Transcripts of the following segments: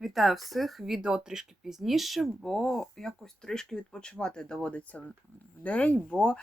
Вітаю всіх. Відео трішки пізніше, бо якось трішки відпочивати доводиться в день, бо,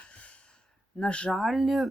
на жаль,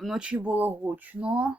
вночі було гучно.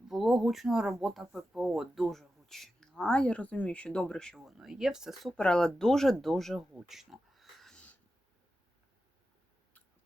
Було гучно робота ППО, дуже гучна. Я розумію, що добре, що воно є, все супер, але дуже-дуже гучно.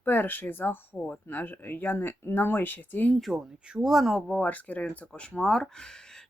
Перший заход, я не, на щастя, я нічого не чула. Новобаварський район це кошмар.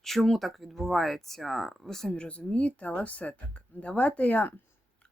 Чому так відбувається, ви самі розумієте, але все-таки. Давайте я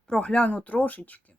прогляну трошечки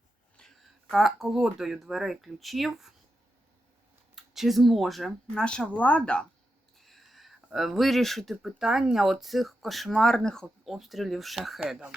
колодою дверей ключів, чи зможе наша влада е, вирішити питання оцих кошмарних обстрілів шахедами.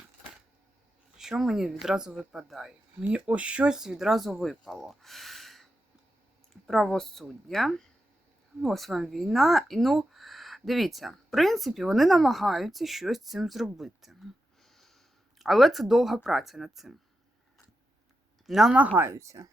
Що мені відразу випадає? Мені ось щось відразу випало. Правосуддя. Ось вам війна. І ну, Дивіться, в принципі, вони намагаються щось цим зробити. Але це довга праця над цим. Намагаються.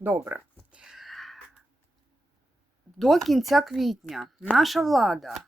Добре. До кінця квітня наша влада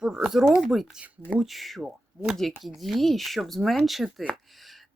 зробить будь-що, будь-які дії, щоб зменшити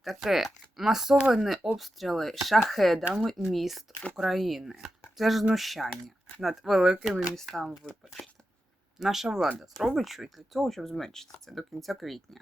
таке масовані обстріли шахедами міст України. Це ж знущання над великими містами, вибачте. Наша влада зробить щось для цього, щоб зменшити це до кінця квітня.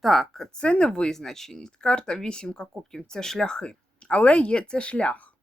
Так, це невизначеність. Карта вісімка кубків це шляхи. Але є це шлях.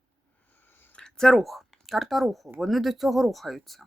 Це рух. Карта руху. Вони до цього рухаються.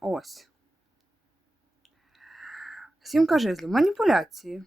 Ось. Сімка жезлів. Маніпуляції.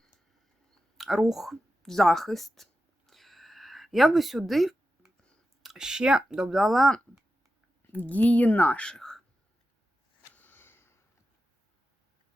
Рух, захист. Я би сюди ще додала дії наших.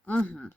Угу.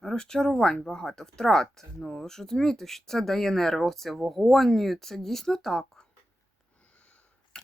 Розчарувань багато, втрат. Ну, розумієте, що це дає нерви, це вогонь, це дійсно так.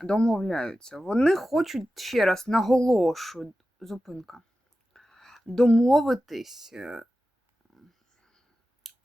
Домовляються. Вони хочуть ще раз наголошую, зупинка. Домовитись е,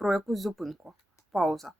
про якусь зупинку. Пауза.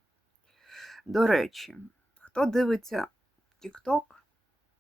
До речі, хто дивиться TikTok,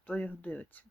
то їх дивиться.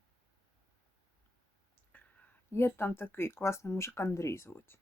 Є там такий класний мужик Андрій звуть.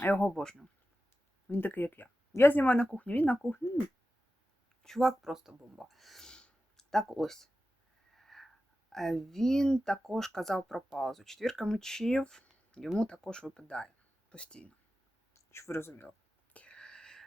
Я його обожнюю. Він такий, як я. Я знімаю на кухні, він на кухні. Чувак просто бомба. Так ось. Е, Він також казав про паузу. Четвірка мечів йому також випадає постійно. Щоб ви розуміли.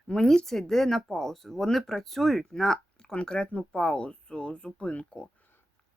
Мені це йде на паузу. Вони працюють на конкретну паузу, зупинку.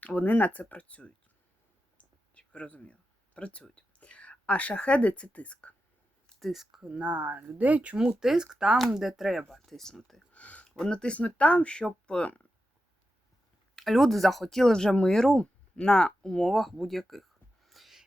Вони на це працюють. Ви розуміли. Працюють. А шахеди це тиск. Тиск на людей. Чому тиск там, де треба тиснути? Вони тиснуть там, щоб е, люди захотіли вже миру на умовах будь-яких.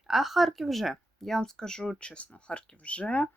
А Харків вже, я вам скажу чесно, Харків вже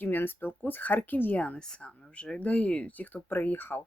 ким я не спілкуюсь, харків'яни саме вже, да і ті, хто приїхав,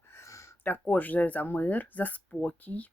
також вже за мир, за спокій,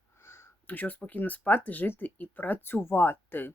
щоб спокійно спати, жити і працювати.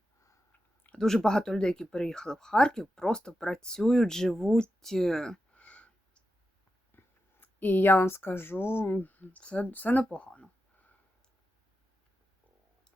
Дуже багато людей, які переїхали в Харків, просто працюють, живуть. І я вам скажу, це, це непогано.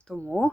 Тому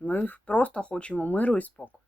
ми просто хочемо миру і спокою.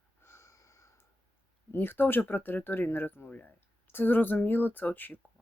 Ніхто вже про території не розмовляє. Це зрозуміло, це очікувано.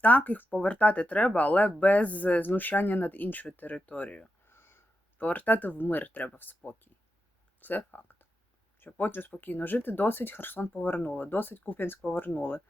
Так, їх повертати треба, але без е, знущання над іншою територією. Повертати в мир треба в спокій. Це факт. Щоб потім спокійно жити, досить Херсон повернули, досить Куп'янськ повернули.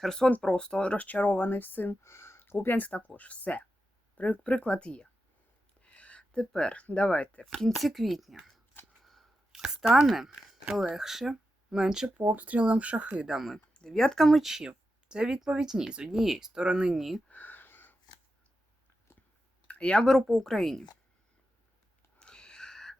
Херсон просто розчарований всім. Куп'янськ також. Все. Приклад є. Тепер давайте в кінці квітня стане легше, менше по обстрілам шахидами. Дев'ятка мечів. Це відповідь ні. З однієї сторони ні. Я беру по Україні.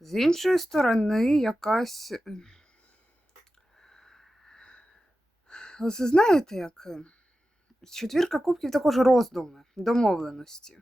З іншої сторони, якась. е, Ви знаєте, як е, четвірка кубків також роздуми, домовленості.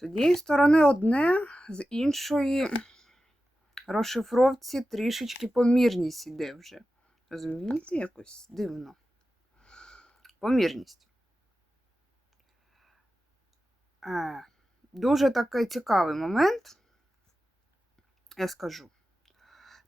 З однієї сторони одне, з іншої розшифровці трішечки помірність іде вже. Розумієте, якось дивно. Помірність. Е, Дуже такий цікавий момент, я скажу.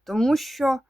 Тому що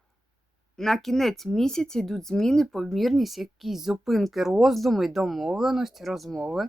на кінець місяця йдуть зміни, помірність, якісь зупинки, роздуми, домовленості, розмови.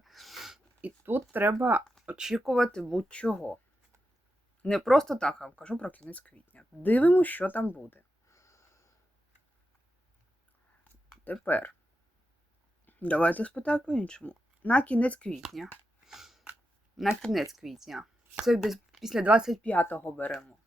І тут треба очікувати будь-чого. Не просто так я вам кажу про кінець квітня. Дивимося, що там буде. Тепер. Давайте спитаю по-іншому. На кінець квітня. На кінець квітня. Це після 25-го беремо.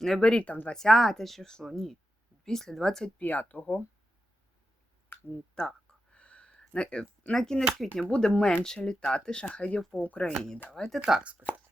Не беріть там 20 число, ні. Після 25-го. Так. На, е, на кінець квітня буде менше літати шахедів по Україні. Давайте так спитаємо.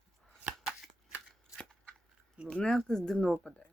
Воно якось дивно випадає.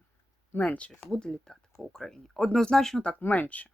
Менше ж буде літати по Україні. Однозначно так, менше.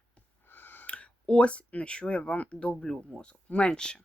Ось на що я вам довблю мозок. Менше.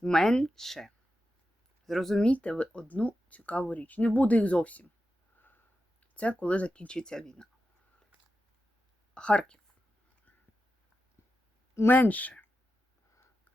Менше. Зрозумійте ви одну цікаву річ. Не буде їх зовсім. Це коли закінчиться війна. Харків. Менше.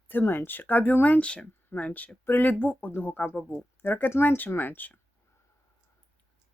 Це менше. Кабів менше? Менше. Приліт був, одного каба був. Ракет менше менше.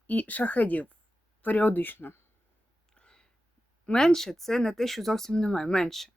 І шахедів періодично. Менше це не те, що зовсім немає. Менше.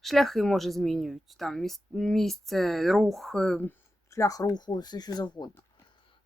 Шляхи, може, змінюють. Там місце, рух, е, шлях руху, все що завгодно.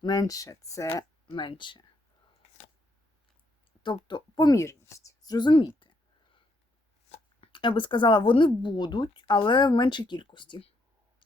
Менше це менше. Тобто помірність. Зрозумійте. Я би сказала, вони будуть, але в меншій кількості.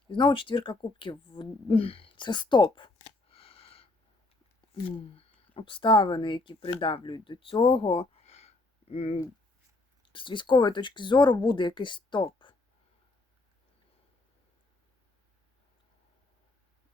Знову четвірка кубків. Це стоп. Обставини, які придавлюють до цього. З військової точки зору буде якийсь стоп.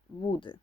Буде.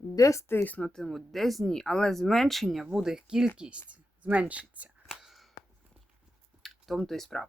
Десь тиснутимуть, десь ні, але зменшення буде кількість, зменшиться. В тому то і справа.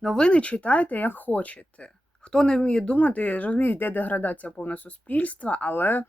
Новини читайте, як хочете. Хто не вміє думати, розуміє, йде деградація повне суспільства, але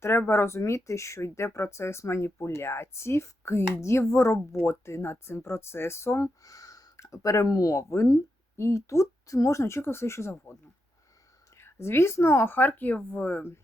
треба розуміти, що йде процес маніпуляцій, вкидів, роботи над цим процесом, перемовин. І тут можна очікувати все, що завгодно. Звісно, Харків,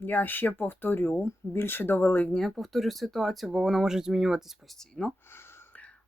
я ще повторю, більше до Великдня повторю ситуацію, бо вона може змінюватись постійно.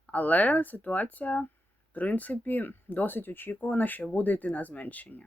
Але ситуація, принципі, досить очікувано, що буде йти на зменшення.